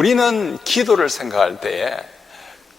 우리는 기도를 생각할 때에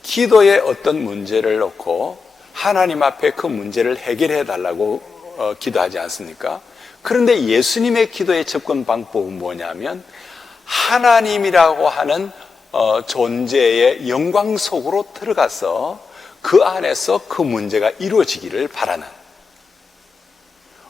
기도에 어떤 문제를 놓고 하나님 앞에 그 문제를 해결해 달라고 어, 기도하지 않습니까? 그런데 예수님의 기도의 접근 방법은 뭐냐면 하나님이라고 하는 어, 존재의 영광 속으로 들어가서 그 안에서 그 문제가 이루어지기를 바라는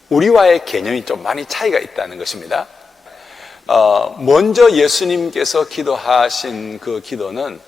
우리와의 개념이 좀 많이 차이가 있다는 것입니다. 어, 먼저 예수님께서 기도하신 그 기도는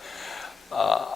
어,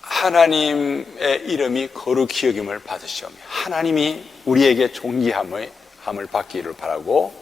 하나님의 이름이 거룩히 여김을 받으시오며 하나님이 우리에게 존귀함을 함을 받기를 바라고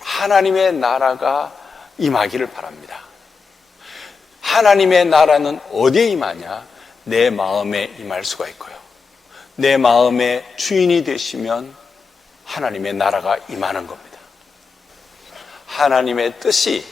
하나님의 나라가 임하기를 바랍니다. 하나님의 나라는 어디에 임하냐? 내 마음에 임할 수가 있고요. 내 마음의 주인이 되시면 하나님의 나라가 임하는 겁니다. 하나님의 뜻이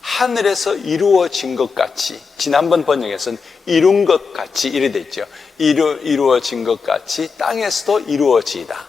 하늘에서 이루어진 것 같이 지난번 번역에서는 이룬 것 같이 이래 됐죠. 이루, 이루어진 것 같이 땅에서도 이루어지다.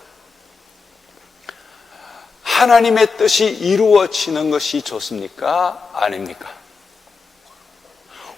하나님의 뜻이 이루어지는 것이 좋습니까? 아닙니까?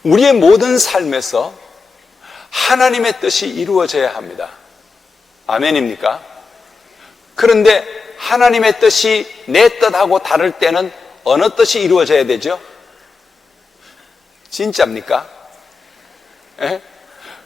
우리의 모든 삶에서 하나님의 뜻이 이루어져야 합니다. 아멘입니까? 그런데 하나님의 뜻이 내 뜻하고 다를 때는 어느 뜻이 이루어져야 되죠? 진짜입니까? 에?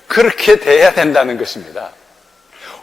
그렇게 돼야 된다는 것입니다.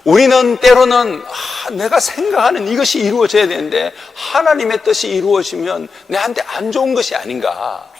우리는 때로는 아, 내가 생각하는 이것이 이루어져야 되는데 하나님의 뜻이 이루어지면 내한테 안 좋은 것이 아닌가?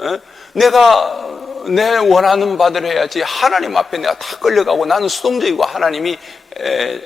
에? 내가 내 원하는 바대로 해야지 하나님 앞에 내가 다 끌려가고 나는 수동적이고 하나님이 에,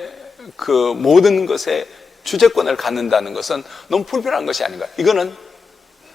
그 모든 것에 주재권을 갖는다는 것은 너무 불편한 것이 아닌가. 이거는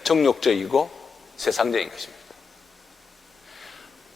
정욕적이고 세상적인 것입니다.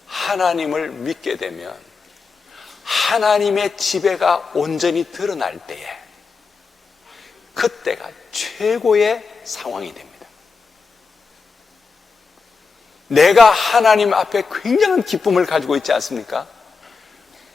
하나님을 믿게 되면 하나님의 지배가 온전히 드러날 때에 그때가 최고의 상황이 됩니다. 내가 하나님 앞에 굉장한 기쁨을 가지고 있지 않습니까?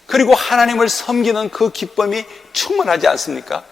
그리고 하나님을 섬기는 그 기쁨이 충만하지 않습니까?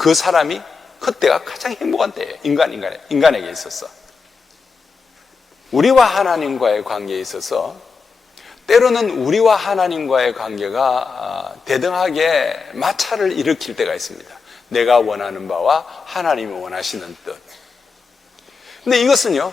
그 사람이 그때가 가장 행복한 때예요. 인간, 인간에, 인간에게 있어서. 우리와 하나님과의 관계에 있어서 때로는 우리와 하나님과의 관계가 아, 대등하게 마찰을 일으킬 때가 있습니다. 내가 원하는 바와 하나님이 원하시는 뜻. 근데 이것은요,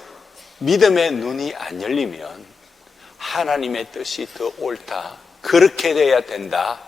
믿음의 눈이 안 열리면 하나님의 뜻이 더 옳다. 그렇게 돼야 된다.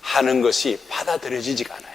하는 것이 받아들여지지가 않아요.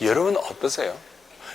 여러분 어떠세요?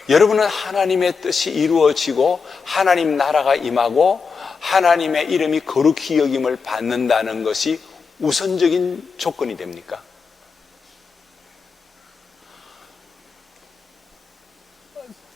여러분은 하나님의 뜻이 이루어지고 하나님 나라가 임하고 하나님의 이름이 거룩히 여김을 받는다는 것이 우선적인 조건이 됩니까?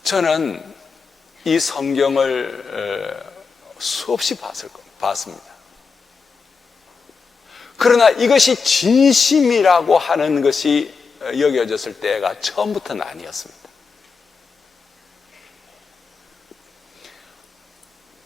저는 이 성경을 수없이 봤을 봤습니다. 그러나 이것이 진심이라고 하는 것이 여겨졌을 때가 처음부터는 아니었습니다.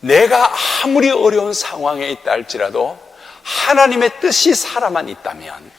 내가 아무리 어려운 상황에 있다 할지라도 하나님의 뜻이 살아만 있다면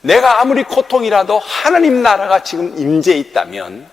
내가 아무리 고통이라도 하나님 나라가 지금 임재해 있다면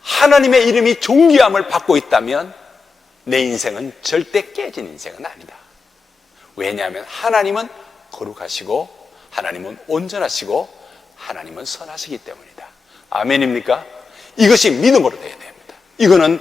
하나님의 이름이 존귀함을 받고 있다면 내 인생은 절대 깨진 인생은 아니다. 왜냐하면 하나님은 거룩하시고 하나님은 온전하시고 하나님은 선하시기 때문이다. 아멘입니까? 이것이 믿음으로 되어야 됩니다. 이거는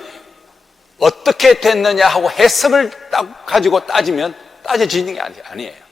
어떻게 됐느냐 하고 해석을 딱 가지고 따지면 따져지는 게 아니에요.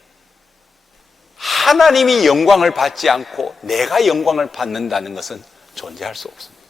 하나님이 영광을 받지 않고 내가 영광을 받는다는 것은 존재할 수 없습니다.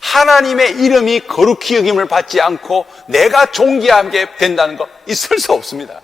하나님의 이름이 거룩히 여김을 받지 않고 내가 존귀하게 된다는 것 있을 수 없습니다.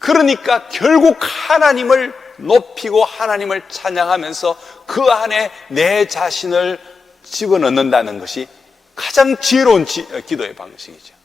그러니까 결국 하나님을 높이고 하나님을 찬양하면서 그 안에 내 자신을 집어넣는다는 것이 가장 지혜로운 기, 도의 방식이죠.